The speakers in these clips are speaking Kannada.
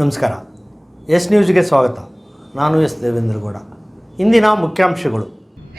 ನಮಸ್ಕಾರ. ಎಸ್ ನ್ಯೂಸ್ಗೆ ಸ್ವಾಗತ. ನಾನು ಎಸ್ ದೇವೇಂದ್ರಗೌಡ ಇಂದಿನ ಮುಖ್ಯಾಂಶಗಳು.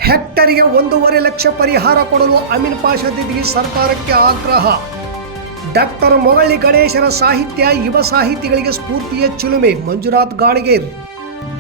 ಹೆಕ್ಟರಿಗೆ ಒಂದೂವರೆ ಲಕ್ಷ ಪರಿಹಾರ ಕೊಡಲು ಅಮೀನ್ ಪಾಷಾದಿಗೆ ಸರ್ಕಾರಕ್ಕೆ ಆಗ್ರಹ. ಡಾಕ್ಟರ್ ಮೊಗಳಿ ಗಣೇಶರ ಸಾಹಿತ್ಯ, ಯುವ ಸಾಹಿತಿಗಳಿಗೆ ಸ್ಫೂರ್ತಿಯ ಚಿಲುಮೆ, ಮಂಜುನಾಥ್ ಗಾಣಿಗೇರ್.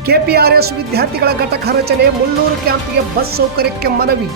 ಕೆಪಿಆರ್ಎಸ್ ವಿದ್ಯಾರ್ಥಿಗಳ ಘಟಕ ರಚನೆ, ಮುಳ್ಳೂರು ಕ್ಯಾಂಪ್ಗೆ ಬಸ್ ಸೌಕರ್ಯಕ್ಕೆ ಮನವಿ.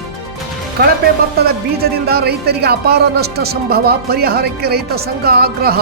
ಕಳಪೆ ಭತ್ತದ ಬೀಜದಿಂದ ರೈತರಿಗೆ ಅಪಾರ ನಷ್ಟ ಸಂಭವ, ಪರಿಹಾರಕ್ಕೆ ರೈತ ಸಂಘ ಆಗ್ರಹ.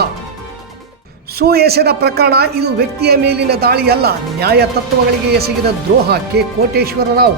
ಸು ಎಸೆದ ಪ್ರಕರಣ ಇದು ವ್ಯಕ್ತಿಯ ಮೇಲಿನ ದಾಳಿಯಲ್ಲ ನ್ಯಾಯ ತತ್ವಗಳಿಗೆ ಎಸಗಿದ ದ್ರೋಹ K. Koteshwara Rao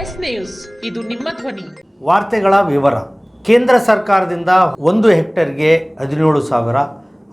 S news ಇದು ನಿಮ್ಮ ಧ್ವನಿ. ವಾರ್ತೆಗಳ ವಿವರ. ಕೇಂದ್ರ ಸರ್ಕಾರದಿಂದ ಒಂದು ಹೆಕ್ಟರ್ಗೆ ಹದಿನೇಳು ಸಾವಿರ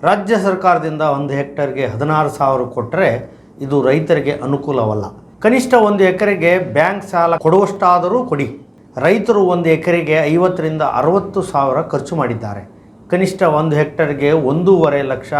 ರಾಜ್ಯ ಸರ್ಕಾರದಿಂದ ಒಂದು ಹೆಕ್ಟರ್ಗೆ ಹದಿನಾರು ಸಾವಿರ ಕೊಟ್ಟರೆ ಇದು ರೈತರಿಗೆ ಅನುಕೂಲವಲ್ಲ. ಕನಿಷ್ಠ ಒಂದು ಎಕರೆಗೆ ಬ್ಯಾಂಕ್ ಸಾಲ ಕೊಡುವಷ್ಟಾದರೂ ಕೊಡಿ. ರೈತರು ಒಂದು ಎಕರೆಗೆ ಐವತ್ತರಿಂದ ಅರವತ್ತು ಸಾವಿರ ಖರ್ಚು ಮಾಡಿದ್ದಾರೆ. ಕನಿಷ್ಠ ಒಂದು ಹೆಕ್ಟರ್ಗೆ ಒಂದೂವರೆ ಲಕ್ಷ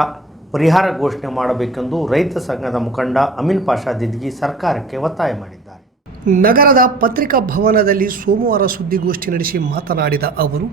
ಪರಿಹಾರ ಘೋಷಣೆ ಮಾಡಬೇಕೆಂದು ರೈತ ಸಂಘದ ಮುಖಂಡ ಅಮೀನ್ ಪಾಷಾ ದಿದ್ಗಿ ಸರ್ಕಾರಕ್ಕೆ ಒತ್ತಾಯ ಮಾಡಿದ್ದಾರೆ. ನಗರದ ಪತ್ರಿಕಾ ಭವನದಲ್ಲಿ ಸೋಮವಾರ ಸುದ್ದಿಗೋಷ್ಠಿ ನಡೆಸಿ ಮಾತನಾಡಿದ ಅವರು,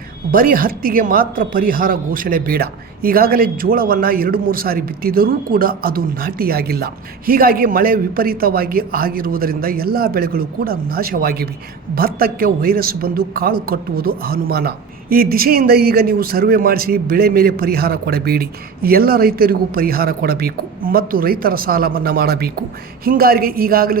ಬರೀ ಹತ್ತಿಗೆ ಮಾತ್ರ ಪರಿಹಾರ ಘೋಷಣೆ ಬೇಡ. ಈಗಾಗಲೇ ಜೋಳವನ್ನು ಎರಡು ಮೂರು ಸಾರಿ ಬಿತ್ತಿದರೂ ಕೂಡ ಅದು ನಾಟಿಯಾಗಿಲ್ಲ. ಹೀಗಾಗಿ ಮಳೆ ವಿಪರೀತವಾಗಿ ಆಗಿರುವುದರಿಂದ ಎಲ್ಲ ಬೆಳೆಗಳು ಕೂಡ ನಾಶವಾಗಿವೆ. ಭತ್ತಕ್ಕೆ ವೈರಸ್ ಬಂದು ಕಾಳು ಕಟ್ಟುವುದು ಅನುಮಾನ. ಈ ದಿಶೆಯಿಂದ ಈಗ ನೀವು ಸರ್ವೆ ಮಾಡಿಸಿ ಬೆಳೆ ಮೇಲೆ ಪರಿಹಾರ ಕೊಡಬೇಡಿ. ಎಲ್ಲ ರೈತರಿಗೂ ಪರಿಹಾರ ಕೊಡಬೇಕು ಮತ್ತು ರೈತರ ಸಾಲ ಮನ್ನಾ ಮಾಡಬೇಕು. ಹಿಂಗಾರಿಗೆ ಈಗಾಗಲೇ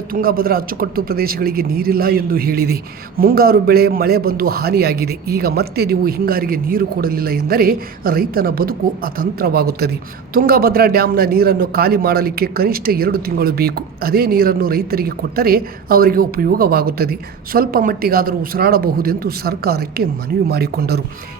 ತುಂಗಭದ್ರಾ ಅಚ್ಚುಕಟ್ಟು ಪ್ರದೇಶಗಳಿಗೆ ನೀರಿಲ್ಲ ಎಂದು ಹೇಳಿದೆ. ಮುಂಗಾರು ಬೆಳೆ ಮಳೆ ಬಂದು ಹಾನಿಯಾಗಿದೆ. ಈಗ ಮತ್ತೆ ನೀವು ಹಿಂಗಾರಿಗೆ ನೀರು ಕೊಡಲಿಲ್ಲ ಎಂದರೆ ರೈತನ ಬದುಕು ಅತಂತ್ರವಾಗುತ್ತದೆ. ತುಂಗಭದ್ರಾ ಡ್ಯಾಮ್ನ ನೀರನ್ನು ಖಾಲಿ ಮಾಡಲಿಕ್ಕೆ ಕನಿಷ್ಠ ಎರಡು ತಿಂಗಳು ಬೇಕು. ಅದೇ ನೀರನ್ನು ರೈತರಿಗೆ ಕೊಟ್ಟರೆ ಅವರಿಗೆ ಉಪಯೋಗವಾಗುತ್ತದೆ. ಸ್ವಲ್ಪ ಮಟ್ಟಿಗಾದರೂ ಉಸಿರಾಡಬಹುದೆಂದು ಸರ್ಕಾರಕ್ಕೆ ಮನವಿ ಮಾಡಿಕೊಂಡರು.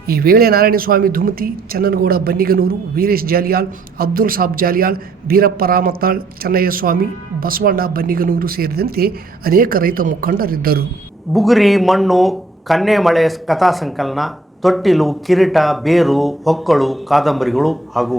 ಈ ವೇಳೆ ನಾರಾಯಣಸ್ವಾಮಿ ಧುಮತಿ, ಚನ್ನನಗೌಡ, ಬನ್ನಿಗನೂರು, ವೀರೇಶ್ ಜಾಲಿಯಾಳ್ ಅಬ್ದುಲ್ ಸಾಬ್ ಜಾಲಿಯಾಳ್ ಬೀರಪ್ಪ ರಾಮತಾಳ್ ಚೆನ್ನಯ್ಯಸ್ವಾಮಿ ಬಸವಣ್ಣ, ಬನ್ನಿಗನೂರು ಸೇರಿದಂತೆ ಅನೇಕ ರೈತ ಮುಖಂಡರಿದ್ದರು. ಬುಗುರಿ, ಮಣ್ಣು, ಕನ್ನೆ ಮಳೆ, ಕಥಾ ಸಂಕಲನ, ತೊಟ್ಟಿಲು, ಕಿರೀಟ, ಬೇರು, ಹೊಕ್ಕಳು, ಕಾದಂಬರಿಗಳು ಹಾಗೂ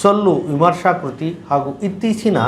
ಸೊಲ್ಲು ವಿಮರ್ಶಾಕೃತಿ ಹಾಗೂ ಇತ್ತೀಚಿನ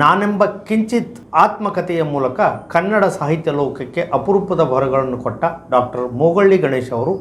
ನಾನೆಂಬ ಕಿಂಚಿತ್ ಆತ್ಮಕಥೆಯ ಮೂಲಕ ಕನ್ನಡ ಸಾಹಿತ್ಯ ಲೋಕಕ್ಕೆ ಅಪರೂಪದ ಹೊರಗಳನ್ನು ಕೊಟ್ಟ ಡಾಕ್ಟರ್ ಮೋಗಳ್ಳಿ ಗಣೇಶ್ ಅವರು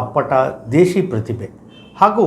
ಅಪ್ಪಟ ದೇಶಿ ಪ್ರತಿಭೆ ಹಾಗೂ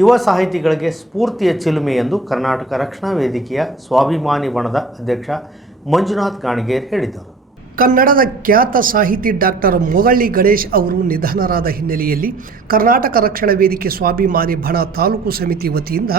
ಯುವ ಸಾಹಿತಿಗಳಿಗೆ ಸ್ಫೂರ್ತಿಯ ಚಿಲುಮೆ ಎಂದು ಕರ್ನಾಟಕ ರಕ್ಷಣಾ ವೇದಿಕೆಯ ಸ್ವಾಭಿಮಾನಿ ಬಣದ ಅಧ್ಯಕ್ಷ ಮಂಜುನಾಥ್ ಗಾಣಿಗೇರ್ ಹೇಳಿದರು. ಕನ್ನಡದ ಖ್ಯಾತ ಸಾಹಿತಿ ಡಾಕ್ಟರ್ ಮೊಗಳ್ಳಿ ಗಣೇಶ್ ಅವರು ನಿಧನರಾದ ಹಿನ್ನೆಲೆಯಲ್ಲಿ ಕರ್ನಾಟಕ ರಕ್ಷಣಾ ವೇದಿಕೆ ಸ್ವಾಭಿಮಾನಿ ಬಣ ತಾಲೂಕು ಸಮಿತಿ ವತಿಯಿಂದ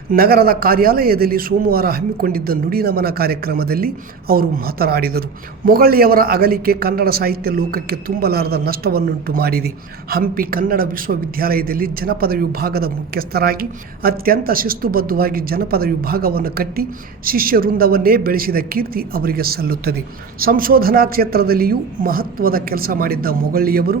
ನಗರದ ಕಾರ್ಯಾಲಯದಲ್ಲಿ ಸೋಮವಾರ ಹಮ್ಮಿಕೊಂಡಿದ್ದ ನುಡಿ ನಮನ ಕಾರ್ಯಕ್ರಮದಲ್ಲಿ ಅವರು ಮಾತನಾಡಿದರು. ಮೊಗಳ್ಳಿಯವರ ಅಗಲಿಕೆ ಕನ್ನಡ ಸಾಹಿತ್ಯ ಲೋಕಕ್ಕೆ ತುಂಬಲಾರದ ನಷ್ಟವನ್ನುಂಟು ಮಾಡಿದೆ. ಹಂಪಿ ಕನ್ನಡ ವಿಶ್ವವಿದ್ಯಾಲಯದಲ್ಲಿ ಜನಪದ ವಿಭಾಗದ ಮುಖ್ಯಸ್ಥರಾಗಿ, ಅತ್ಯಂತ ಶಿಸ್ತುಬದ್ಧವಾಗಿ ಜನಪದ ವಿಭಾಗವನ್ನು ಕಟ್ಟಿ ಶಿಷ್ಯ ವೃಂದವನ್ನೇ ಬೆಳೆಸಿದ ಕೀರ್ತಿ ಅವರಿಗೆ ಸಲ್ಲುತ್ತದೆ. ಸಂಶೋಧನಾ ಕ್ಷೇತ್ರದಲ್ಲಿಯೂ ಮಹತ್ವದ ಕೆಲಸ ಮಾಡಿದ್ದ ಮೊಗಳಿಯವರು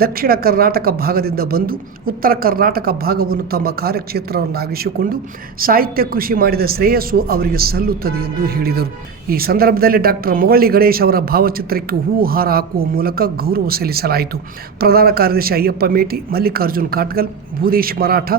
ದಕ್ಷಿಣ ಕರ್ನಾಟಕ ಭಾಗದಿಂದ ಬಂದು ಉತ್ತರ ಕರ್ನಾಟಕ ಭಾಗವನ್ನು ತಮ್ಮ ಕಾರ್ಯಕ್ಷೇತ್ರವನ್ನಾಗಿಸಿಕೊಂಡು ಸಾಹಿತ್ಯ ಕೃಷಿ ಮಾಡಿದ ಶ್ರೇಯಸ್ಸು ಅವರಿಗೆ ಸಲ್ಲುತ್ತದೆ ಎಂದು ಹೇಳಿದರು. ಈ ಸಂದರ್ಭದಲ್ಲಿ ಡಾಕ್ಟರ್ ಮೊಗಳ್ಳಿ ಗಣೇಶ್ ಅವರ ಭಾವಚಿತ್ರಕ್ಕೆ ಹೂವು ಹಾರ ಹಾಕುವ ಮೂಲಕ ಗೌರವ ಸಲ್ಲಿಸಲಾಯಿತು. ಪ್ರಧಾನ ಕಾರ್ಯದರ್ಶಿ ಅಯ್ಯಪ್ಪ ಮೇಟಿ, ಮಲ್ಲಿಕಾರ್ಜುನ್ ಕಾಟ್ಗಲ್ ಭೂದೇಶ್ ಮರಾಠ,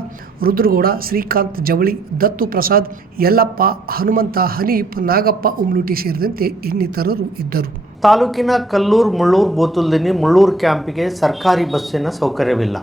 ರುದ್ರಗೌಡ, ಶ್ರೀಕಾಂತ್ ಜವಳಿ, ದತ್ತು ಪ್ರಸಾದ್, ಯಲ್ಲಪ್ಪ, ಹನುಮಂತ, ಹನೀಫ್, ನಾಗಪ್ಪ ಉಮ್ಲುಟಿ ಸೇರಿದಂತೆ ಇನ್ನಿತರರು ಇದ್ದರು. ತಾಲೂಕಿನ ಕಲ್ಲೂರು, ಮುಳ್ಳೂರು, ಬೋತುಲ್ದಿನಿ, ಮುಳ್ಳೂರು ಕ್ಯಾಂಪಿಗೆ ಸರ್ಕಾರಿ ಬಸ್ಸಿನ ಸೌಕರ್ಯವಿಲ್ಲ.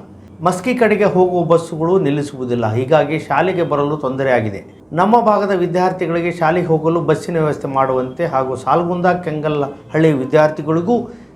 ಮಸ್ಕಿ ಕಡೆಗೆ ಹೋಗುವ ಬಸ್ಸುಗಳು ನಿಲ್ಲಿಸುವುದಿಲ್ಲ. ಹೀಗಾಗಿ ಶಾಲೆಗೆ ಬರಲು ತೊಂದರೆಯಾಗಿದೆ. ನಮ್ಮ ಭಾಗದ ವಿದ್ಯಾರ್ಥಿಗಳಿಗೆ ಶಾಲೆಗೆ ಹೋಗಲು ಬಸ್ಸಿನ ವ್ಯವಸ್ಥೆ ಮಾಡುವಂತೆ ಹಾಗೂ ಸಾಲ್ಗುಂದ, ಕೆಂಗಲ್ ಹಳ್ಳಿ ವಿದ್ಯಾರ್ಥಿಗಳಿಗೂ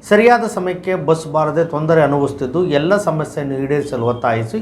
ಸರಿಯಾದ ಸಮಯಕ್ಕೆ ಬಸ್ ಬಾರದೆ ತೊಂದರೆ ಅನುಭವಿಸುತ್ತಿದ್ದು, ಎಲ್ಲ ಸಮಸ್ಯೆಯನ್ನು ಈಡೇರಿಸಲು ಒತ್ತಾಯಿಸಿ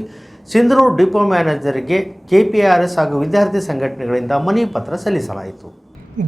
ಸಿಂಧನೂರು ಡಿಪೋ ಮ್ಯಾನೇಜರ್ಗೆ ಕೆಪಿಆರ್ಎಸ್ ಹಾಗೂ ವಿದ್ಯಾರ್ಥಿ ಸಂಘಟನೆಗಳಿಂದ ಮನವಿ ಪತ್ರ ಸಲ್ಲಿಸಲಾಯಿತು.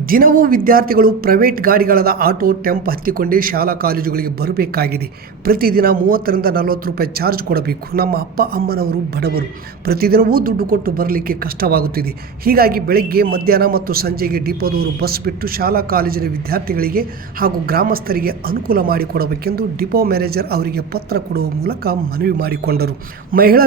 ದಿನವೂ ವಿದ್ಯಾರ್ಥಿಗಳು ಪ್ರೈವೇಟ್ ಗಾಡಿಗಳಾದ ಆಟೋ, ಟೆಂಪ್ ಹತ್ತಿಕೊಂಡೇ ಶಾಲಾ ಕಾಲೇಜುಗಳಿಗೆ ಬರಬೇಕಾಗಿದೆ. ಪ್ರತಿದಿನ ಮೂವತ್ತರಿಂದ ನಲವತ್ತು ರೂಪಾಯಿ ಚಾರ್ಜ್ ಕೊಡಬೇಕು. ನಮ್ಮ ಅಪ್ಪ, ಅಮ್ಮನವರು ಬಡವರು. ಪ್ರತಿದಿನವೂ ದುಡ್ಡು ಕೊಟ್ಟು ಬರಲಿಕ್ಕೆ ಕಷ್ಟವಾಗುತ್ತಿದೆ. ಹೀಗಾಗಿ ಬೆಳಗ್ಗೆ, ಮಧ್ಯಾಹ್ನ ಮತ್ತು ಸಂಜೆಗೆ ಡಿಪೋದವರು ಬಸ್ ಬಿಟ್ಟು ಶಾಲಾ ಕಾಲೇಜಿನ ವಿದ್ಯಾರ್ಥಿಗಳಿಗೆ ಹಾಗೂ ಗ್ರಾಮಸ್ಥರಿಗೆ ಅನುಕೂಲ ಮಾಡಿಕೊಡಬೇಕೆಂದು ಡಿಪೋ ಮ್ಯಾನೇಜರ್ ಅವರಿಗೆ ಪತ್ರ ಕೊಡುವ ಮೂಲಕ ಮನವಿ ಮಾಡಿಕೊಂಡರು. ಮಹಿಳಾ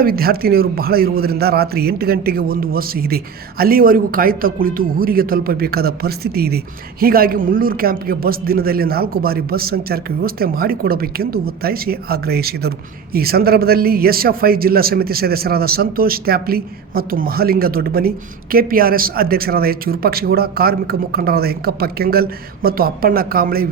ವಿದ್ಯಾರ್ಥಿನಿಯರು ಬಹಳ ಇರುವುದರಿಂದ ರಾತ್ರಿ ಎಂಟು ಗಂಟೆಗೆ ಒಂದು ಬಸ್ ಇದೆ. ಅಲ್ಲಿಯವರೆಗೂ ಕಾಯುತ್ತಾ ಕುಳಿತು ಊರಿಗೆ ತಲುಪಬೇಕಾದ ಪರಿಸ್ಥಿತಿ ಇದೆ. ಹೀಗಾಗಿ ಮುಳ್ಳೂರು ಕ್ಯಾಂಪ್ಗೆ ಬಸ್ ದಿನದಲ್ಲಿ ನಾಲ್ಕು ಬಾರಿ ಬಸ್ ಸಂಚಾರಕ್ಕೆ ವ್ಯವಸ್ಥೆ ಮಾಡಿಕೊಡಬೇಕೆಂದು ಒತ್ತಾಯಿಸಿ ಆಗ್ರಹಿಸಿದರು. ಈ ಸಂದರ್ಭದಲ್ಲಿ ಎಸ್ಎಫ್ಐ ಜಿಲ್ಲಾ ಸಮಿತಿ ಸದಸ್ಯರಾದ ಸಂತೋಷ್ ಟ್ಯಾಪ್ಲಿ ಮತ್ತು ಮಹಾಲಿಂಗ ದೊಡ್ಡಮನಿ, ಕೆಪಿಆರ್ಎಸ್ ಅಧ್ಯಕ್ಷರಾದ ಎಚ್ ವಿರೂಪಾಕ್ಷಿಗೌಡ, ಕಾರ್ಮಿಕ ಮುಖಂಡರಾದ ಹೆಂಕಪ್ಪ ಕೆಂಗಲ್ ಮತ್ತು ಅಪ್ಪಣ್ಣ ಕಾಂಬಳೆ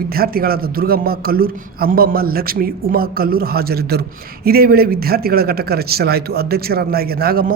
ವಿದ್ಯಾರ್ಥಿಗಳಾದ ದುರ್ಗಮ್ಮ ಕಲ್ಲೂರ್, ಅಂಬಮ್ಮ ಲಕ್ಷ್ಮಿ, ಉಮಾ ಕಲ್ಲೂರ್ ಹಾಜರಿದ್ದರು. ಇದೇ ವೇಳೆ ವಿದ್ಯಾರ್ಥಿಗಳ ಘಟಕ ರಚಿಸಲಾಯಿತು. ಅಧ್ಯಕ್ಷರನ್ನಾಗಿ ನಾಗಮ್ಮ,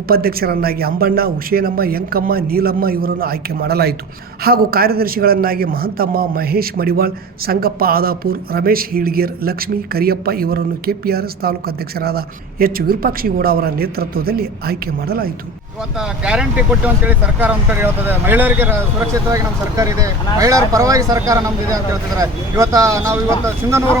ಉಪಾಧ್ಯಕ್ಷರನ್ನಾಗಿ ಅಂಬಣ್ಣ ಹುಷೇನಮ್ಮ ಯಂಕಮ್ಮ ನೀಲಮ್ಮ ಇವರನ್ನು ಆಯ್ಕೆ ಮಾಡಲಾಯಿತು. ಹಾಗೂ ಕಾರ್ಯದರ್ಶಿಗಳನ್ನಾಗಿ ಮಹಂತಮ್ಮ, ಮಹೇಶ್ ಮಡಿವಾಳ್, ಸಂಗಪ್ಪ ಆದಾಪುರ್, ರಮೇಶ್ ಹೀಳ್ಗೇರ್, ಲಕ್ಷ್ಮಿ ಕರಿಯಪ್ಪ ಇವರನ್ನು ಕೆಪಿಆರ್ಎಸ್ ತಾಲೂಕು ಅಧ್ಯಕ್ಷರಾದ ಎಚ್ ವಿರೂಪಾಕ್ಷಿಗೌಡ ಅವರ ನೇತೃತ್ವದಲ್ಲಿ ಆಯ್ಕೆ ಮಾಡಲಾಯಿತು. ಇವತ್ತ ಗ್ಯಾರಂಟಿ ಕೊಟ್ಟು ಅಂತೇಳಿ ಸರ್ಕಾರ ಒಂದು ಕಡೆ ಹೇಳ್ತದೆ. ಮಹಿಳೆಯರಿಗೆ ಸುರಕ್ಷಿತವಾಗಿ ನಮ್ಮ ಸರ್ಕಾರ ಇದೆ. ಮಹಿಳೆಯರ ಪರವಾಗಿ ಸರ್ಕಾರ ನಮ್ದಿದೆ ಅಂತ ಹೇಳ್ತಿದ್ರೆ ಇವತ್ತ ನಾವು ಇವತ್ತು ಸಿಂಧನೂರು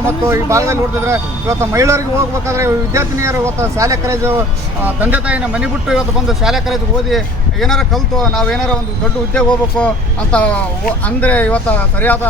ಮತ್ತು ಈ ಭಾಗದಲ್ಲಿ ನೋಡ್ತಿದ್ರೆ ಇವತ್ತು ಮಹಿಳೆಯರಿಗೆ ಹೋಗ್ಬೇಕಾದ್ರೆ ವಿದ್ಯಾರ್ಥಿನಿಯರು ಇವತ್ತು ಶಾಲೆ ಕಾಲೇಜು ತಂದೆ ತಾಯಿನ ಮನೆ ಬಿಟ್ಟು ಇವತ್ತು ಬಂದು ಶಾಲೆ ಕಾಲೇಜು ಓದಿ ಏನಾರ ಕಲಿತು, ನಾವು ಏನಾರ ಒಂದು ದೊಡ್ಡ ಉದ್ಯೋಗ ಹೋಗ್ಬೇಕು ಅಂತ ಅಂದರೆ ಇವತ್ತು ಸರಿಯಾದ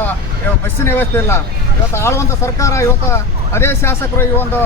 ಬಸ್ಸಿನ ವ್ಯವಸ್ಥೆ ಇಲ್ಲ. ಇವತ್ತು ಆಳುವಂಥ ಸರ್ಕಾರ, ಇವತ್ತು ಅದೇ ಶಾಸಕರು ಈ ಒಂದು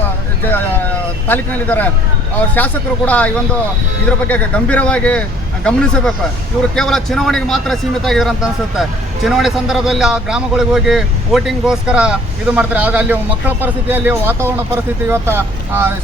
ತಾಲೂಕಿನಲ್ಲಿದ್ದಾರೆ. ಅವ್ರ ಶಾಸಕರು ಕೂಡ ಈ ಒಂದು ಇದರ ಬಗ್ಗೆ ಗಂಭೀರವಾಗಿ ಗಮನಿಸಬೇಕು. ಇವರು ಕೇವಲ ಚುನಾವಣೆಗೆ ಮಾತ್ರ ಸೀಮಿತ ಆಗಿದ್ದಾರೆ ಅಂತ ಅನಿಸುತ್ತೆ. ಚುನಾವಣೆ ಸಂದರ್ಭದಲ್ಲಿ ಆ ಗ್ರಾಮಗಳಿಗೆ ಹೋಗಿ ವೋಟಿಂಗ್ಗೋಸ್ಕರ ಇದು ಮಾಡ್ತಾರೆ. ಆದರೆ ಅಲ್ಲಿ ಮಕ್ಕಳ ಪರಿಸ್ಥಿತಿ, ಅಲ್ಲಿ ವಾತಾವರಣ ಪರಿಸ್ಥಿತಿ ಇವತ್ತು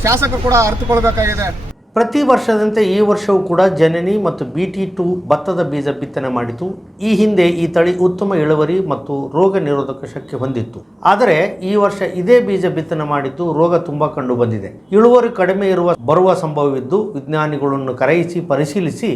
ಶಾಸಕರು ಕೂಡ ಅರ್ಥಕೊಳ್ಬೇಕಾಗಿದೆ ಪ್ರತಿ ವರ್ಷದಂತೆ ಈ ವರ್ಷವೂ ಕೂಡ ಜನನಿ ಮತ್ತು ಬಿ ಟಿ ಟು ಭತ್ತದ ಬೀಜ ಬಿತ್ತನೆ ಮಾಡಿತು. ಈ ಹಿಂದೆ ಈ ತಳಿ ಉತ್ತಮ ಇಳುವರಿ ಮತ್ತು ರೋಗ ನಿರೋಧಕ ಶಕ್ತಿ ಹೊಂದಿತ್ತು. ಆದರೆ ಈ ವರ್ಷ ಇದೇ ಬೀಜ ಬಿತ್ತನೆ ಮಾಡಿದ್ದು ರೋಗ ತುಂಬಾ ಕಂಡು ಬಂದಿದೆ. ಇಳುವರಿ ಕಡಿಮೆ ಇರುವ ಬರುವ ಸಂಭವವಿದ್ದು ವಿಜ್ಞಾನಿಗಳನ್ನು ಕರೆಯಿಸಿ, ಪರಿಶೀಲಿಸಿ,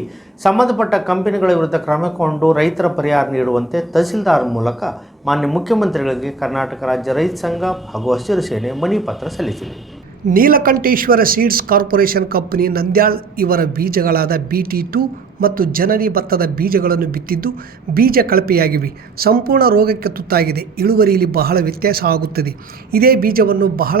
ಸಂಬಂಧಪಟ್ಟ ಕಂಪನಿಗಳ ವಿರುದ್ಧ ಕ್ರಮಕೊಂಡು ರೈತರ ಪರಿಹಾರ ನೀಡುವಂತೆ ತಹಸೀಲ್ದಾರ್ ಮೂಲಕ ಮಾನ್ಯ ಮುಖ್ಯಮಂತ್ರಿಗಳಿಗೆ ಕರ್ನಾಟಕ ರಾಜ್ಯ ರೈತ ಸಂಘ ಹಾಗೂ ಹಸಿರು ಸೇನೆ ಮನಿ ಪತ್ರ ಸಲ್ಲಿಸಿದೆ. Neelakanteshwara seeds corporation company Nandyal ಇವರ ಬೀಜಗಳಾದ ಬಿ ಟಿ ಟು ಮತ್ತು ಜನರಿ ಭತ್ತದ ಬೀಜಗಳನ್ನು ಬಿತ್ತಿದ್ದು ಬೀಜ ಕಳಪೆಯಾಗಿವೆ. ಸಂಪೂರ್ಣ ರೋಗಕ್ಕೆ ತುತ್ತಾಗಿದೆ. ಇಳುವರಿಯಲ್ಲಿ ಬಹಳ ವ್ಯತ್ಯಾಸ ಆಗುತ್ತದೆ. ಇದೇ ಬೀಜವನ್ನು ಬಹಳ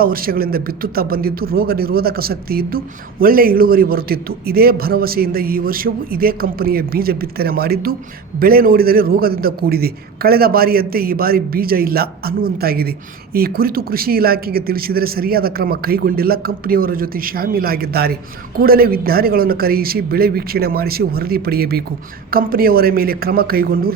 ವರ್ಷಗಳಿಂದ ಬಿತ್ತುತ್ತಾ ಬಂದಿದ್ದು ರೋಗ ನಿರೋಧಕ ಶಕ್ತಿ ಇದ್ದು ಒಳ್ಳೆಯ ಇಳುವರಿ ಬರುತ್ತಿತ್ತು. ಇದೇ ಭರವಸೆಯಿಂದ ಈ ವರ್ಷವೂ ಇದೇ ಕಂಪನಿಯ ಬೀಜ ಬಿತ್ತನೆ ಮಾಡಿದ್ದು ಬೆಳೆ ನೋಡಿದರೆ ರೋಗದಿಂದ ಕೂಡಿದೆ. ಕಳೆದ ಬಾರಿಯಂತೆ ಈ ಬಾರಿ ಬೀಜ ಇಲ್ಲ ಅನ್ನುವಂತಾಗಿದೆ. ಈ ಕುರಿತು ಕೃಷಿ ಇಲಾಖೆಗೆ ತಿಳಿಸಿದರೆ ಸರಿಯಾದ ಕ್ರಮ ಕೈಗೊಂಡಿಲ್ಲ. ಕಂಪನಿಯವರ ಜೊತೆ ಶಾಮೀಲಾಗಿದ್ದಾರೆ. ಕೂಡಲೇ ವಿಜ್ಞಾನಿಗಳನ್ನು ಕರೆಯಿಸಿ ಬೆಳೆ ವೀಕ್ಷಣೆ ಮಾಡಿಸಿ ವರದಿ ಪಡೆಯಬೇಕು. ಕಂಪನಿಯವರ ಮೇಲೆ ಕ್ರಮ ಕೈಗೊಂಡು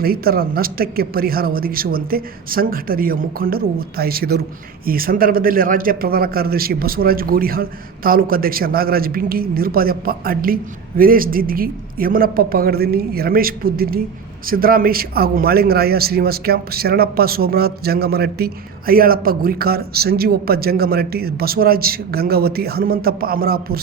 ರೈತರ ನಷ್ಟಕ್ಕೆ ಪರಿಹಾರ ಒದಗಿಸುವಂತೆ ಸಂಘಟನೆಯ ಮುಖಂಡರು ಒತ್ತಾಯಿಸಿದರು. ಈ ಸಂದರ್ಭದಲ್ಲಿ ರಾಜ್ಯ ಪ್ರಧಾನ ಕಾರ್ಯದರ್ಶಿ ಬಸವರಾಜ್ ಗೋಡಿಹಾಳ್, ತಾಲೂಕು ಅಧ್ಯಕ್ಷ ನಾಗರಾಜ್ ಬಿಂಗಿ, ನಿರುಪಾದಪ್ಪ ಅಡ್ಲಿ, ವೀರೇಶ್ ದಿದ್ಗಿ, ಯಮನಪ್ಪ ಪಗಡದಿನಿ ರಮೇಶ್ ಪುದ್ದಿನಿ ಸಿದ್ದರಾಮೇಶ್ ಹಾಗೂ ಮಾಳಿಂಗರಾಯ ಶ್ರೀನಿವಾಸ್ ಕ್ಯಾಂಪ್, ಶರಣಪ್ಪ ಸೋಮನಾಥ್ ಜಂಗಮರಟ್ಟಿ, ಅಯ್ಯಾಳಪ್ಪ ಗುರಿಕಾರ್, ಸಂಜೀವಪ್ಪ ಜಂಗಮರಟ್ಟಿ, ಬಸವರಾಜ್ ಗಂಗಾವತಿ, ಹನುಮಂತಪ್ಪ ಅಮರಾಪುರ್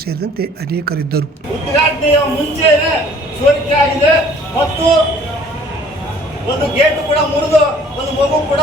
ಸೇರಿದಂತೆ ಅನೇಕರಿದ್ದರು. ಸೋರಿಕೆ ಆಗಿದೆ ಮತ್ತು ಒಂದು ಗೇಟ್ ಕೂಡ ಮುರಿದು, ಒಂದು ಮಗು ಕೂಡ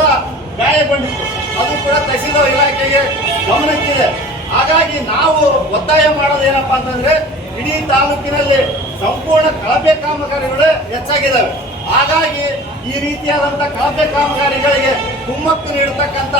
ಗಾಯಗೊಂಡಿತ್ತು. ಅದು ಕೂಡ ತಹಸೀಲ್ದಾರ್ ಇಲಾಖೆಗೆ ಗಮನಕ್ಕಿದೆ. ಹಾಗಾಗಿ ನಾವು ಒತ್ತಾಯ ಮಾಡೋದು ಏನಪ್ಪಾ ಅಂತಂದ್ರೆ, ಇಡೀ ತಾಲೂಕಿನಲ್ಲಿ ಸಂಪೂರ್ಣ ಕಳಪೆ ಕಾಮಗಾರಿಗಳು ಹೆಚ್ಚಾಗಿದ್ದಾವೆ. ಹಾಗಾಗಿ ಈ ರೀತಿಯಾದಂಥ ಕಳಪೆ ಕಾಮಗಾರಿಗಳಿಗೆ ಕುಮ್ಮಕ್ಕು ನೀಡತಕ್ಕಂಥ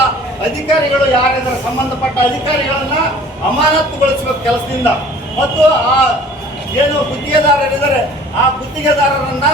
ಅಧಿಕಾರಿಗಳು ಯಾರಿದ್ದಾರೆ ಸಂಬಂಧಪಟ್ಟ ಅಧಿಕಾರಿಗಳನ್ನ ಅಮಾನತುಗೊಳಿಸಬೇಕು ಕೆಲಸದಿಂದ ಮತ್ತು ಆ ಏನು ಗುತ್ತಿಗೆದಾರರಿದ್ದಾರೆ ಆ ಗುತ್ತಿಗೆದಾರರನ್ನ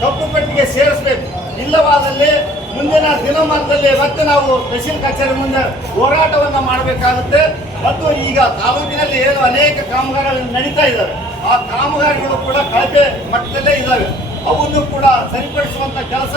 ಕಪ್ಪು ಪಟ್ಟಿಗೆ ಸೇರಿಸಬೇಕು. ಇಲ್ಲವಾದಲ್ಲಿ ಮುಂದಿನ ದಿನಮಾನದಲ್ಲಿ ಮತ್ತೆ ನಾವು ತಹಸೀಲ್ ಕಚೇರಿ ಮುಂದೆ ಹೋರಾಟವನ್ನು ಮಾಡಬೇಕಾಗುತ್ತೆ. ಮತ್ತು ಈಗ ತಾಲೂಕಿನಲ್ಲಿ ಏನು ಅನೇಕ ಕಾಮಗಾರಿಗಳು ನಡೀತಾ ಇದ್ದಾವೆ. ಆ ಕಾಮಗಾರಿಗಳು ಕೂಡ ಕಳಪೆ ಮಟ್ಟದಲ್ಲೇ ಇದ್ದಾವೆ. ಅವನ್ನು ಕೂಡ ಸರಿಪಡಿಸುವಂತ ಕೆಲಸ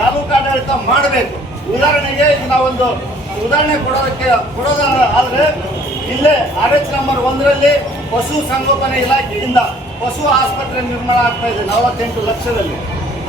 ತಾಲೂಕಾಡಳಿತ ಮಾಡಬೇಕು. ಉದಾಹರಣೆಗೆ ನಾವೊಂದು ಉದಾಹರಣೆ ಕೊಡೋದಕ್ಕೆ ಕೊಡೋದ ಆದರೆ ಇಲ್ಲೇ ಆರ್ ಎಚ್ ನಂಬರ್ ಒಂದರಲ್ಲಿ ಪಶು ಸಂಗೋಪನೆ ಇಲಾಖೆಯಿಂದ ಪಶು ಆಸ್ಪತ್ರೆ ನಿರ್ಮಾಣ ಆಗ್ತಾ ಇದೆ, ನಲವತ್ತೆಂಟು ಲಕ್ಷದಲ್ಲಿ.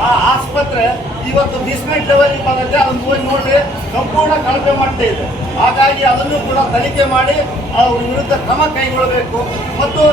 ಆ ಆಸ್ಪತ್ರೆ ಇವತ್ತು ಬಿಸ್ಮೆಂಟ್ ಲೆವೆಲ್ ಬಂದಂತೆ ಅದನ್ನು ಹೋಗಿ ನೋಡ್ರಿ, ಸಂಪೂರ್ಣ ಕಳಪೆ ಮಾಡ್ತಾ ಇದೆ. ಹಾಗಾಗಿ ಅದನ್ನು ಕೂಡ ತನಿಖೆ ಮಾಡಿ ಅವ್ರ ವಿರುದ್ಧ ಕ್ರಮ ಕೈಗೊಳ್ಳಬೇಕು. ಮತ್ತು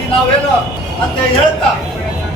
ಈ ನಾವೇನು ಅಂತ ಹೇಳ್ತಾ,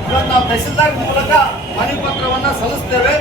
ಇವತ್ತು ನಾವು ತಹಸೀಲ್ದಾರ್ ಮೂಲಕ ಮನವಿ ಪತ್ರವನ್ನು ಸಲ್ಲಿಸ್ತೇವೆ.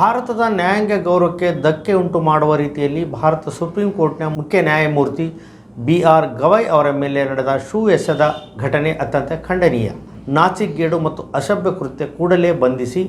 ಭಾರತದ ನ್ಯಾಯಾಂಗ ಗೌರವಕ್ಕೆ ಧಕ್ಕೆ ಉಂಟು ಮಾಡುವ ರೀತಿಯಲ್ಲಿ ಭಾರತ ಸುಪ್ರೀಂ ಕೋರ್ಟ್ನ ಮುಖ್ಯ ನ್ಯಾಯಮೂರ್ತಿ ಬಿ ಆರ್ ಗವಾಯ್ ಅವರ ಮೇಲೆ ನಡೆದ ಶೂ ಎಸೆದ ಘಟನೆ ಅತ್ಯಂತ ಖಂಡನೀಯ. ನಾಚಿಗೇಡು ಮತ್ತು ಅಸಭ್ಯ ಕೃತ್ಯ ಕೂಡಲೇ ಬಂಧಿಸಿ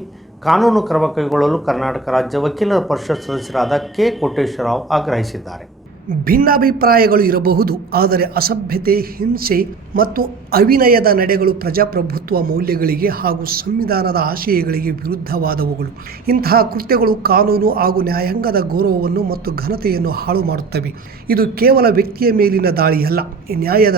ಕಾನೂನು ಕ್ರಮ ಕೈಗೊಳ್ಳಲು ಕರ್ನಾಟಕ ರಾಜ್ಯ ವಕೀಲರ ಪರಿಷತ್ ಸದಸ್ಯರಾದ ಕೆ. ಕೋಟೇಶ್ವರರಾವ್ ಆಗ್ರಹಿಸಿದ್ದಾರೆ. ಭಿನ್ನಾಭಿಪ್ರಾಯಗಳು ಇರಬಹುದು, ಆದರೆ ಅಸಭ್ಯತೆ, ಹಿಂಸೆ ಮತ್ತು ಅವಿನಯದ ನಡೆಗಳು ಪ್ರಜಾಪ್ರಭುತ್ವ ಮೌಲ್ಯಗಳಿಗೆ ಹಾಗೂ ಸಂವಿಧಾನದ ಆಶಯಗಳಿಗೆ ವಿರುದ್ಧವಾದವುಗಳು. ಇಂತಹ ಕೃತ್ಯಗಳು ಕಾನೂನು ಹಾಗೂ ನ್ಯಾಯಾಂಗದ ಗೌರವವನ್ನು ಮತ್ತು ಘನತೆಯನ್ನು ಹಾಳು ಮಾಡುತ್ತವೆ. ಇದು ಕೇವಲ ವ್ಯಕ್ತಿಯ ಮೇಲಿನ ದಾಳಿಯಲ್ಲ. ನ್ಯಾಯದ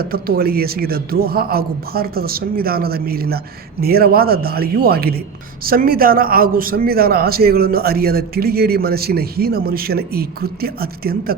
ತತ್ವಗಳಿಗೆ ಎಸಗಿದ ದ್ರೋಹ ಹಾಗೂ ಭಾರತದ ಸಂವಿಧಾನದ ಮೇಲಿನ ನೇರವಾದ ದಾಳಿಯೂ ಆಗಿದೆ. ಸಂವಿಧಾನ ಹಾಗೂ ಸಂವಿಧಾನ ಆಶಯಗಳನ್ನು ಅರಿಯದ ತಿಳಿಗೇಡಿ ಮನಸ್ಸಿನ ಹೀನ ಮನುಷ್ಯನ ಈ ಕೃತ್ಯ ಅತ್ಯಂತ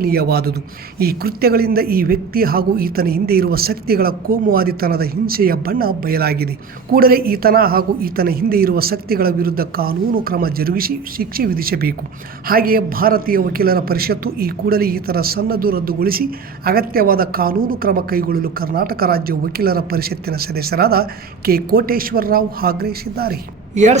ಖಂಡನೀಯವಾದುದು ಈ ಕೃತ್ಯಗಳಿಂದ ಈ ವ್ಯಕ್ತಿ ಹಾಗೂ ಈತನ ಹಿಂದೆ ಇರುವ ಶಕ್ತಿಗಳ ಕೋಮುವಾದಿತನದ ಹಿಂಸೆಯ ಬಣ್ಣ ಬಯಲಾಗಿದೆ. ಕೂಡಲೇ ಈತನ ಹಾಗೂ ಈತನ ಹಿಂದೆ ಇರುವ ಶಕ್ತಿಗಳ ವಿರುದ್ಧ ಕಾನೂನು ಕ್ರಮ ಜರುಗಿಸಿ ಶಿಕ್ಷೆ ವಿಧಿಸಬೇಕು. ಹಾಗೆಯೇ ಭಾರತೀಯ ವಕೀಲರ ಪರಿಷತ್ತು ಈ ಕೂಡಲೇ ಈತನ ಸನ್ನದು ರದ್ದುಗೊಳಿಸಿ ಅಗತ್ಯವಾದ ಕಾನೂನು ಕ್ರಮ ಕೈಗೊಳ್ಳಲು ಕರ್ನಾಟಕ ರಾಜ್ಯ ವಕೀಲರ ಪರಿಷತ್ತಿನ ಸದಸ್ಯರಾದ ಕೆ. ಕೋಟೇಶ್ವರರಾವ್ ಆಗ್ರಹಿಸಿದ್ದಾರೆ. ಎರಡು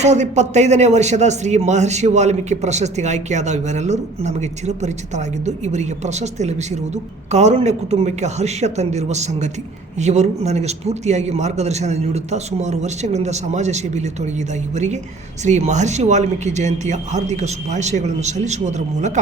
ಸಾವಿರದ ಇಪ್ಪತ್ತೈದನೇ ವರ್ಷದ ಶ್ರೀ ಮಹರ್ಷಿ ವಾಲ್ಮೀಕಿ ಪ್ರಶಸ್ತಿಗೆ ಆಯ್ಕೆಯಾದ ಇವರೆಲ್ಲರೂ ನಮಗೆ ಚಿರಪರಿಚಿತರಾಗಿದ್ದು, ಇವರಿಗೆ ಪ್ರಶಸ್ತಿ ಲಭಿಸಿರುವುದು ಕಾರುಣ್ಯ ಕುಟುಂಬಕ್ಕೆ ಹರ್ಷ ತಂದಿರುವ ಸಂಗತಿ. ಇವರು ನನಗೆ ಸ್ಫೂರ್ತಿಯಾಗಿ ಮಾರ್ಗದರ್ಶನ ನೀಡುತ್ತಾ ಸುಮಾರು ವರ್ಷಗಳಿಂದ ಸಮಾಜ ಸೇವೆಯಲ್ಲಿ ತೊಡಗಿದ ಇವರಿಗೆ ಶ್ರೀ ಮಹರ್ಷಿ ವಾಲ್ಮೀಕಿ ಜಯಂತಿಯ ಹಾರ್ದಿಕ ಶುಭಾಶಯಗಳನ್ನು ಸಲ್ಲಿಸುವುದರ ಮೂಲಕ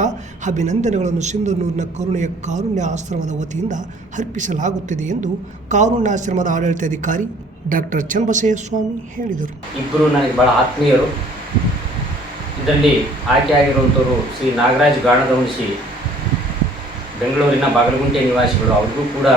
ಅಭಿನಂದನೆಗಳನ್ನು ಸಿಂಧನೂರಿನ ಕರುಣೆಯ ಕಾರುಣ್ಯ ಆಶ್ರಮದ ವತಿಯಿಂದ ಅರ್ಪಿಸಲಾಗುತ್ತಿದೆ ಎಂದು ಕಾರುಣ್ಯಾಶ್ರಮದ ಆಡಳಿತಾಧಿಕಾರಿ ಡಾಕ್ಟರ್ ಚನ್ನಬಸಯ್ಯ ಸ್ವಾಮಿ ಹೇಳಿದರು. ಇಬ್ಬರು ನನಗೆ ಭಾಳ ಆತ್ಮೀಯರು. ಇದರಲ್ಲಿ ಆಯ್ಕೆಯಾಗಿರುವಂಥವರು ಶ್ರೀ ನಾಗರಾಜ್ ಗಾಣದವಂಶಿ ಬೆಂಗಳೂರಿನ ಬಾಗಲಗುಂಟೆ ನಿವಾಸಿಗಳು. ಅವ್ರಿಗೂ ಕೂಡ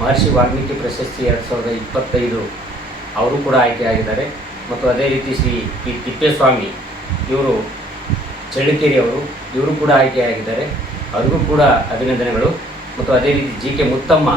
ಮಹರ್ಷಿ ವಾಲ್ಮೀಕಿ ಪ್ರಶಸ್ತಿ ಎರಡು ಸಾವಿರದ ಇಪ್ಪತ್ತೈದು ಅವರು ಕೂಡ ಆಯ್ಕೆಯಾಗಿದ್ದಾರೆ ಮತ್ತು ಅದೇ ರೀತಿ ಶ್ರೀ ಪಿ ತಿಪ್ಪೇಸ್ವಾಮಿ, ಇವರು ಚಳ್ಳಕೆರೆ ಅವರು, ಇವರು ಕೂಡ ಆಯ್ಕೆಯಾಗಿದ್ದಾರೆ ಅವ್ರಿಗೂ ಕೂಡ ಅಭಿನಂದನೆಗಳು. ಮತ್ತು ಅದೇ ರೀತಿ ಜಿ ಕೆ ಮುತ್ತಮ್ಮ,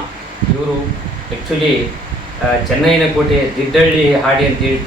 ಇವರು ಆ್ಯಕ್ಚುಲಿ ಚೆನ್ನೈನ ಕೋಟೆ ದಿಡ್ಡಳ್ಳಿ ಹಾಡಿ ಅಂತೇಳಿ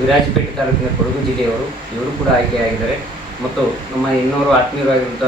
ವಿರಾಜಪೇಟೆ ತಾಲೂಕಿನ ಕೊಡಗು ಜಿಲ್ಲೆಯವರು, ಇವರು ಕೂಡ ಆಯ್ಕೆಯಾಗಿದ್ದಾರೆ ಮತ್ತು ನಮ್ಮ ಇನ್ನೋರು ಆತ್ಮೀಯರಾಗಿರುವಂಥ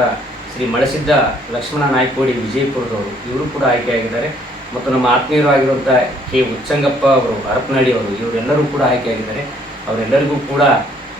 ಶ್ರೀ ಮಳಸಿದ್ದ ಲಕ್ಷ್ಮಣ ನಾಯ್ಕೋಡಿ ವಿಜಯಪುರದವರು, ಇವರು ಕೂಡ ಆಯ್ಕೆಯಾಗಿದ್ದಾರೆ ಮತ್ತು ನಮ್ಮ ಆತ್ಮೀಯರಾಗಿರುವಂಥ ಕೆ ಉಚ್ಚಂಗಪ್ಪ ಅವರು ಹರಪನಹಳ್ಳಿಯವರು ಇವರೆಲ್ಲರೂ ಕೂಡ ಆಯ್ಕೆಯಾಗಿದ್ದಾರೆ ಅವರೆಲ್ಲರಿಗೂ ಕೂಡ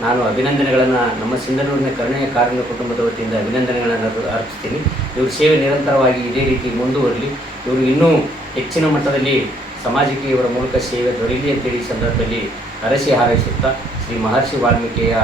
ನಾನು ಅಭಿನಂದನೆಗಳನ್ನು, ನಮ್ಮ ಸಿಂಧನೂರಿನ ಕರುಣೆಯ ಕಾರಣ ಕುಟುಂಬದ ವತಿಯಿಂದ ಅಭಿನಂದನೆಗಳನ್ನು ಅರ್ಪ- ಅರ್ಪಿಸ್ತೀನಿ. ಇವರು ಸೇವೆ ನಿರಂತರವಾಗಿ ಇದೇ ರೀತಿ ಮುಂದುವರಲಿ. ಇವರು ಇನ್ನೂ ಹೆಚ್ಚಿನ ಮಟ್ಟದಲ್ಲಿ ಸಮಾಜಕ್ಕೆ ಇವರ ಮೂಲಕ ಸೇವೆ ದೊರೆಯಲಿ ಅಂತೇಳಿ ಈ ಸಂದರ್ಭದಲ್ಲಿ ಹರಸಿ ಹಾರೈಸುತ್ತಾ ಶ್ರೀ ಮಹರ್ಷಿ ವಾಲ್ಮೀಕಿಯ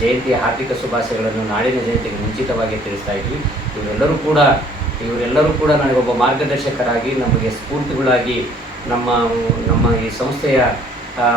ಜಯಂತಿಯ ಹಾರ್ದಿಕ ಶುಭಾಶಯಗಳನ್ನು ನಾಡಿನ ಜಯಂತಿಗೆ ಮುಂಚಿತವಾಗಿ ತಿಳಿಸ್ತಾ ಇದ್ವಿ. ಇವರೆಲ್ಲರೂ ಕೂಡ ಇವರೆಲ್ಲರೂ ಕೂಡ ನನಗೊಬ್ಬ ಮಾರ್ಗದರ್ಶಕರಾಗಿ, ನಮಗೆ ಸ್ಫೂರ್ತಿಗಳಾಗಿ ನಮ್ಮ ನಮ್ಮ ಈ ಸಂಸ್ಥೆಯ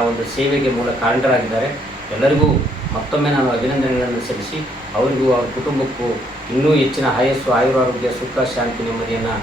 ಒಂದು ಸೇವೆಗೆ ಮೂಲ ಕಾರಣರಾಗಿದ್ದಾರೆ. ಎಲ್ಲರಿಗೂ ಮತ್ತೊಮ್ಮೆ ನಾನು ಅಭಿನಂದನೆಗಳನ್ನು ಸಲ್ಲಿಸಿ, ಅವರಿಗೂ, ಅವರ ಕುಟುಂಬಕ್ಕೂ ಇನ್ನೂ ಹೆಚ್ಚಿನ ಆಯಸ್ಸು ಆಯುರಾರೋಗ್ಯ ಸುಖ ಶಾಂತಿ ನೆಮ್ಮದಿಯನ್ನು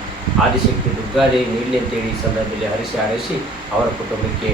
ಆದಿಶಕ್ತಿ ದುರ್ಗಾದೇವಿ ನೀಡಲಿ ಅಂತೇಳಿ ಈ ಸಂದರ್ಭದಲ್ಲಿ ಹರಿಸಿ ಹಾರೈಸಿ ಅವರ ಕುಟುಂಬಕ್ಕೆ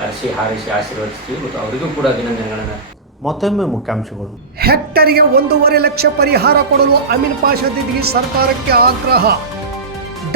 ಹರಿಸಿ ಹಾರೈಸಿ ಆಶೀರ್ವದಿಸ್ತೀವಿ ಮತ್ತು ಅವರಿಗೂ ಕೂಡ ಅಭಿನಂದನೆಗಳನ್ನು. ಮತ್ತೊಮ್ಮೆ ಮುಖ್ಯಾಂಶಗಳು. ಹೆಕ್ಟರಿಗೆ ಒಂದೂವರೆ ಲಕ್ಷ ಪರಿಹಾರ ಕೊಡಲು ಅಮೀನ್ ಪಾಷದಿಗೆ ದಿದಿಗೆ ಸರ್ಕಾರಕ್ಕೆ ಆಗ್ರಹ.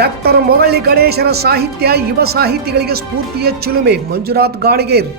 ಡಾಕ್ಟರ್ ಮೊರಳಿ ಗಣೇಶರ ಸಾಹಿತ್ಯ ಯುವ ಸಾಹಿತಿಗಳಿಗೆ ಸ್ಫೂರ್ತಿಯ ಚಿಲುಮೆ ಮಂಜುನಾಥ್ ಗಾಣಿಗೇರ್.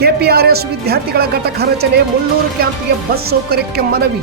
ಕೆಪಿಆರ್ಎಸ್ ವಿದ್ಯಾರ್ಥಿಗಳ ಘಟಕ ರಚನೆ ಮುಳ್ಳೂರು ಕ್ಯಾಂಪ್ಗೆ ಬಸ್ ಸೌಕರ್ಯಕ್ಕೆ ಮನವಿ.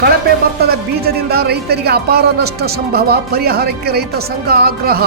ಕಳಪೆ ಭತ್ತದ ಬೀಜದಿಂದ ರೈತರಿಗೆ ಅಪಾರ ನಷ್ಟ ಸಂಭವ ಪರಿಹಾರಕ್ಕೆ ರೈತ ಸಂಘ ಆಗ್ರಹ.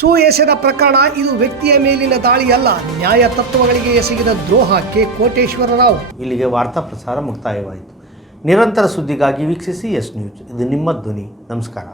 ಸೂ ಎಸೆದ ಪ್ರಕರಣ ಇದು ವ್ಯಕ್ತಿಯ ಮೇಲಿನ ದಾಳಿಯಲ್ಲ ನ್ಯಾಯ ತತ್ವಗಳಿಗೆ ಎಸಗಿದ ದ್ರೋಹ ಕೆ. ಕೋಟೇಶ್ವರರಾವ್. ಇಲ್ಲಿಗೆ ವಾರ್ತಾ ಪ್ರಸಾರ ಮುಕ್ತಾಯವಾಯಿತು. ನಿರಂತರ ಸುದ್ದಿಗಾಗಿ ವೀಕ್ಷಿಸಿ ಎಸ್ ನ್ಯೂಸ್. ಇದು ನಿಮ್ಮ ಧ್ವನಿ. ನಮಸ್ಕಾರ.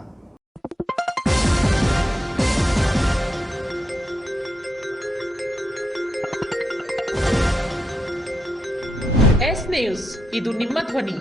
S news. ಇದು ನಿಮ್ಮ ಧ್ವನಿ.